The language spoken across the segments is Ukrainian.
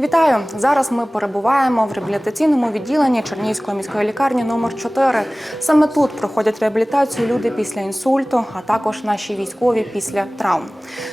Вітаю! Зараз ми перебуваємо в реабілітаційному відділенні Чернігівської міської лікарні номер 4 Саме тут проходять реабілітацію люди після інсульту, а також наші військові після травм.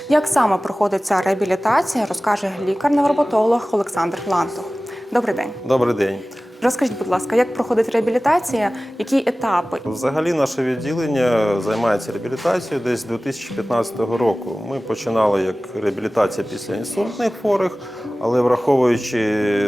Як саме проходить ця реабілітація, розкаже лікар-невропатолог Олександр Лантух. Добрий день. Добрий день. Розкажіть, будь ласка, як проходить реабілітація, які етапи? Взагалі наше відділення займається реабілітацією десь з 2015 року. Ми починали як реабілітація після інсультних хворих, але враховуючи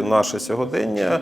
наше сьогодення,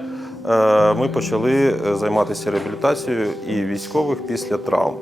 е, ми почали займатися реабілітацією і військових після травм.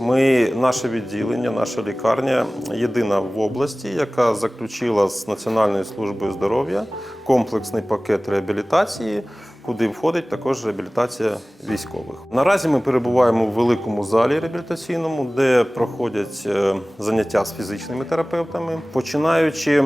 Ми, наше відділення, наша лікарня єдина в області, яка заключила з Національною службою здоров'я комплексний пакет реабілітації, куди входить також реабілітація військових. Наразі ми перебуваємо в великому залі реабілітаційному, де проходять е, заняття з фізичними терапевтами, починаючи.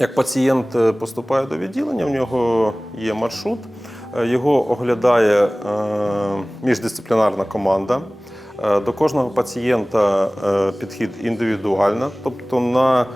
Як пацієнт е, поступає до відділення, в нього є маршрут, е, його оглядає міждисциплінарна команда. До кожного пацієнта підхід індивідуально, тобто на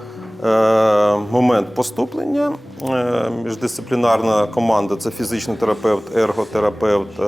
момент поступлення е, міждисциплінарна команда це фізичний терапевт, ерготерапевт, е,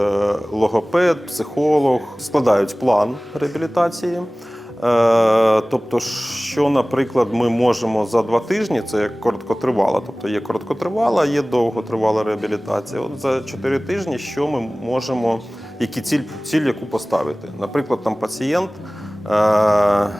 логопед, психолог, складають план реабілітації. Е, Тобто, що, наприклад, ми можемо за два тижні, це як короткотривала, тобто є короткотривала, є довготривала реабілітація. От за чотири тижні, що ми можемо, які ціль, ціль яку поставити. Наприклад, там пацієнт е,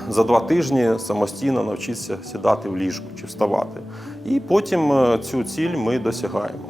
за два тижні самостійно навчиться сідати в ліжку чи вставати. І потім е, цю ціль ми досягаємо.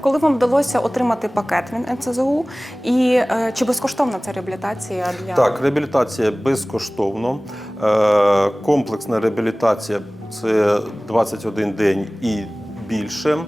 Коли вам вдалося отримати пакет від НЦЗУ, і е, чи безкоштовна ця реабілітація для Так, реабілітація безкоштовно. Е, Комплексна реабілітація це 21 день і більше.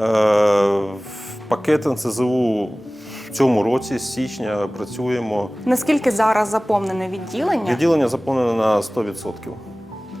Е, Пакет НСЗУ в цьому році, з січня, працюємо. наскільки зараз заповнене відділення? Відділення заповнене на 100%.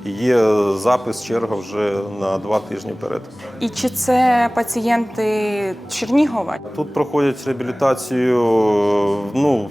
І є запис, черга вже на два тижні вперед. І чи це пацієнти Чернігова? Тут проходять реабілітацію, ну,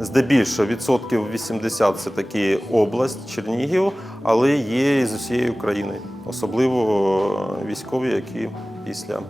здебільшого відсотків 80 це таки область, Чернігів, але є і з усієї України, особливо військові, які після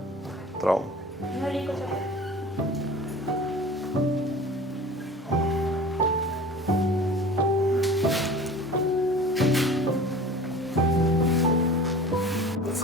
травм.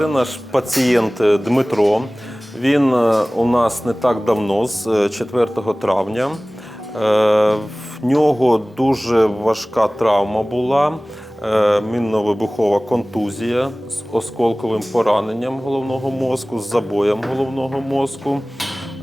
Це наш пацієнт е, Дмитро. Він е, у нас не так давно, з е, 4 травня. Е, В нього дуже важка травма була. Мінно-вибухова контузія з осколковим пораненням головного мозку, з забоєм головного мозку.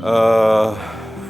В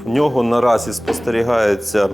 нього наразі спостерігається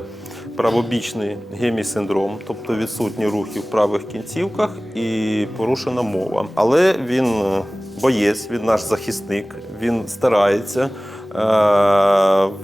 правобічний гемісиндром, тобто відсутні рухи в правих кінцівках і порушена мова. Але він е, боєць, він наш захисник, він старається. Е,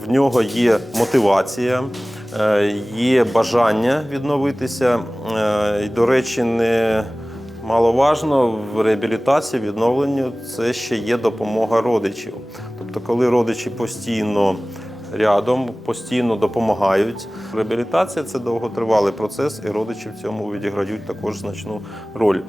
В нього є мотивація, е, є бажання відновитися. І, до речі, не Маловажно в реабілітації, відновленню це ще є допомога родичів. Тобто, коли родичі постійно рядом, постійно допомагають. Реабілітація це довготривалий процес, і родичі в цьому відіграють також значну роль. Е,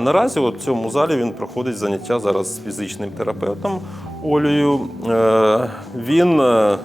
наразі в цьому залі він проходить заняття зараз з фізичним терапевтом Олею. Е, він е,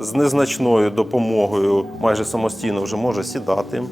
з незначною допомогою майже самостійно вже може сідати.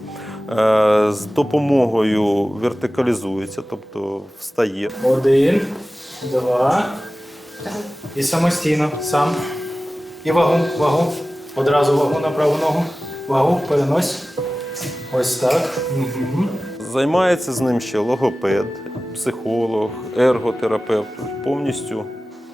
З допомогою вертикалізується, тобто встає. Один, два. І самостійно. Сам. І вагу, вагу. Одразу вагу на праву ногу. Вагу, перенось. Ось так. Займається з ним ще логопед, психолог, ерготерапевт, повністю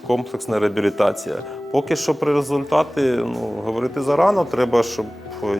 комплексна реабілітація. Поки що про результати ну, говорити зарано, треба, щоб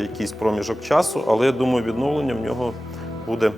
якийсь проміжок часу, але я думаю, відновлення в нього буде.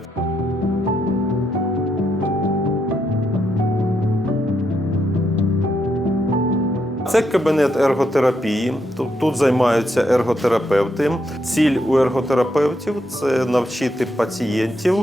Це кабінет ерготерапії. Тут, займаються ерготерапевти. Ціль у ерготерапевтів це навчити пацієнтів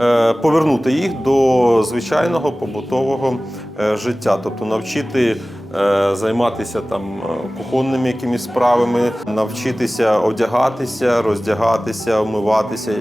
е, повернути їх до звичайного побутового е, життя, тобто навчити е, займатися там кухонними якимись справами, навчитися одягатися, роздягатися, вмиватися,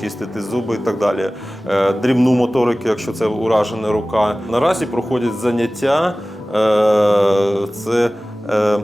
чистити зуби і так далі. Дрібну моторику, якщо це уражена рука. Наразі проходять заняття. Е, Це е,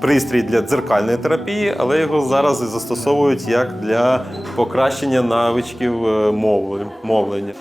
пристрій для дзеркальної терапії, але його зараз і застосовують як для покращення навичків е, мовлення.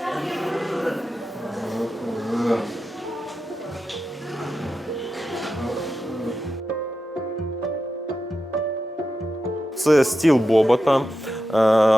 Це стіл Бобота,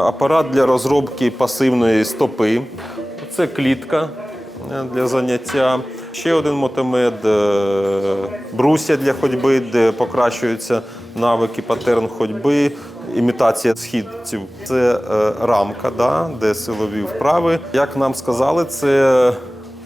апарат для розробки пасивної стопи. Це клітка для заняття. Ще один мотомед, е, брусья для ходьби, де покращуються навики, патерн ходьби, імітація східців. Це е, рамка, да, де силові вправи. Як нам сказали, це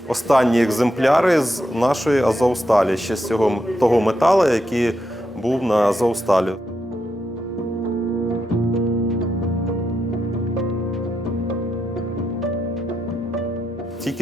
останні екземпляри з нашої Азовсталі, ще з цього того металу, який був на Азовсталі.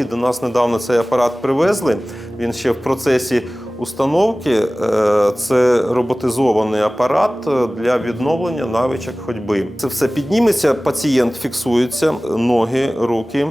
Тільки до нас недавно цей апарат привезли. Він ще в процесі установки. Е, Це роботизований апарат е, для відновлення навичок ходьби. Це все підніметься, пацієнт фіксується, ноги, руки,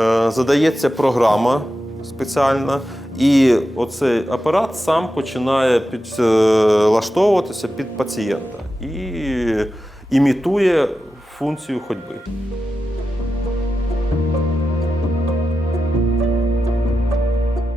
е, задається програма спеціальна. І оцей апарат сам починає підлаштовуватися під пацієнта і імітує функцію ходьби.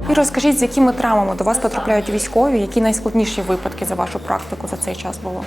І розкажіть, з якими травмами до вас потрапляють військові, які найскладніші випадки за вашу практику за цей час було?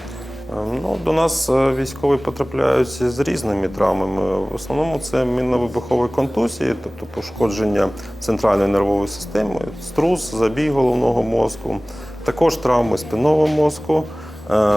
Е, Ну, до нас е, військові потрапляють з різними травмами. В основному це мінно-вибухові контузії, тобто пошкодження центральної нервової системи, струс, забій головного мозку, також травми спинного мозку,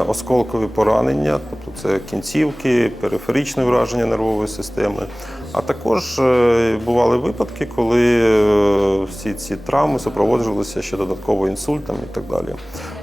осколкові поранення, тобто це кінцівки, периферичне враження нервової системи. А також е, бували випадки, коли е, всі ці травми супроводжувалися ще додатково інсультом і так далі.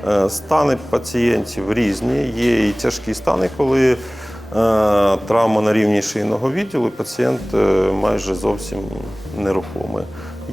Е, Стани пацієнтів різні. Є і тяжкі стани, коли е, травма на рівні шийного відділу, і пацієнт е, майже зовсім нерухомий.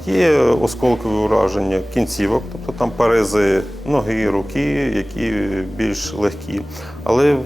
Є осколкові ураження кінцівок, тобто там парези ноги, руки, які більш легкі. Але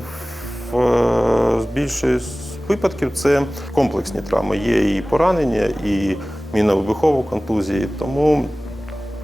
в е, більшості випадків це комплексні травми. Є і поранення, і мінно-вибухові контузії. Тому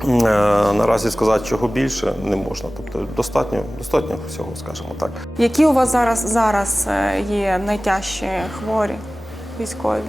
е, наразі сказати, чого більше не можна. Тобто достатньо, достатньо всього, скажімо так. Які у вас зараз зараз е, є найтяжчі хворі військові?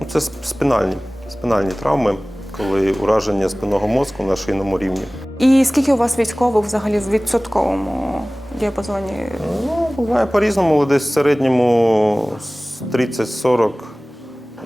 Ну, Це сп- спинальні, спинальні травми, коли ураження спинного мозку на шийному рівні. І скільки у вас військових взагалі в відсотковому діапазоні? Ну, буває по-різному, але десь в середньому з 30-40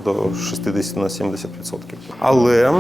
до 60 на 70%. Але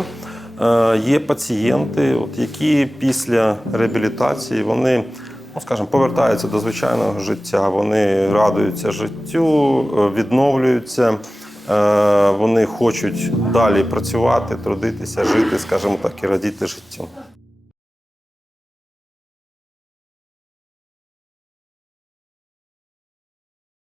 е, є пацієнти, от, які після реабілітації вони, ну, скажімо, повертаються до звичайного життя, вони радуються життю, е, відновлюються. Е, Вони хочуть далі працювати, трудитися, жити, скажімо так, і радіти життю.